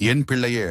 என் பிள்ளையே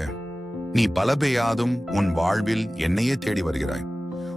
நீ பலபெய்யாதும் உன் வாழ்வில் என்னையே தேடி வருகிறாய்.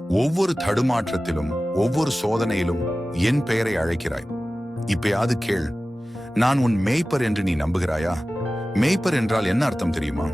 ஒவ்வொரு தடுமாற்றத்திலும் ஒவ்வொரு சோதனையிலும் என் பெயரை அழைக்கிறாய். இப்பயாவது கேள் நான் உன் மேய்ப்பர் என்று நீ நம்புகிறாயா? மேய்ப்பர் என்றால் என்ன அர்த்தம் தெரியுமா?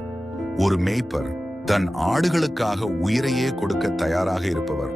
ஒரு மேய்ப்பர் தன் ஆடுகளுக்காக உயிரையே கொடுக்க தயாராக இருப்பவர்.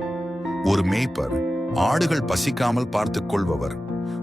ஒரு மேய்ப்பர் ஆடுகள் பசிக்காமல் பார்த்துக் கொள்பவர்.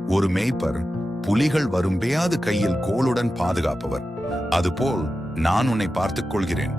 ஒரு மேய்ப்பர் புலிகள் வரும்பேயாது கையில் கோளுடன் பாதுகாப்பவர். அதுபோல் நான் உன்னை பார்த்துக் கொள்கிறேன்.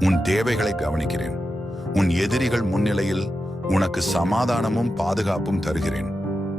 உன் தேவைகளை கவனிக்கிறேன். உன் எதிரிகள் முன்னிலையில் உனக்கு சமாதானமும் பாதுகாப்பும் தருகிறேன்.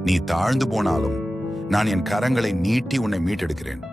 நீ தாழ்ந்து போனாலும் நான் என் கரங்களை நீட்டி உன்னை மீட்டெடுக்கிறேன்.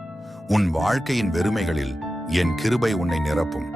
உன் வாழ்க்கையின் வெறுமைகளில் என் கிருபை உன்னை நிரப்பும்.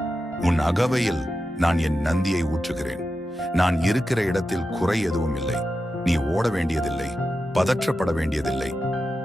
உன் அகவையில் நான் என் நந்தியை ஊற்றுகிறேன். நான் இருக்கிற இடத்தில் குறை எதுவும் இல்லை. நீ ஓட வேண்டியதில்லை. பதற்றப்பட வேண்டியதில்லை.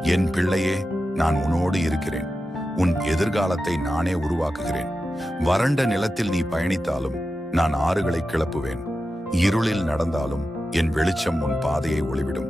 என் பிள்ளையே நான் உன்னோடு இருக்கிறேன். உன் எதிர்காலத்தை நானே உருவாக்குகிறேன். வறண்ட நிலத்தில் நீ பயணித்தாலும் நான் ஆறுகளை கிளப்புவேன். இருளில் நடந்தாலும் என் வெளிச்சம் உன் பாதையை ஒளிவிடும்.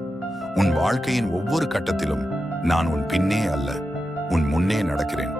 உன் வாழ்க்கையின் ஒவ்வொரு கட்டத்திலும் நான் உன் பின்னே அல்ல உன் முன்னே நடக்கிறேன்.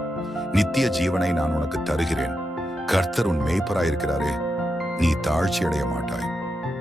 நித்திய ஜீவனை நான் உனக்கு தருகிறேன். கர்த்தர் உன் மேய்ப்பராயிருக்கிறாரே நீ தாழ்ச்சி அடைய மாட்டாய்.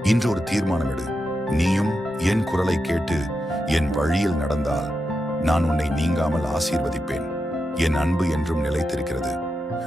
இன்று ஒரு தீர்மானம் எடு. நீயும் என் குரலை கேட்டு என் வழியில் நடந்தால் நான் உன்னை நீங்காமல் ஆசீர்வதிப்பேன். என் அன்பு என்றும் நிலைத்திருக்கிறது.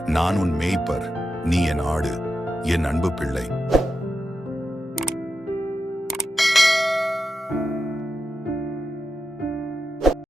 நான் உன் மேய்ப்பர் நீ என் ஆடு என் அன்பு பிள்ளை.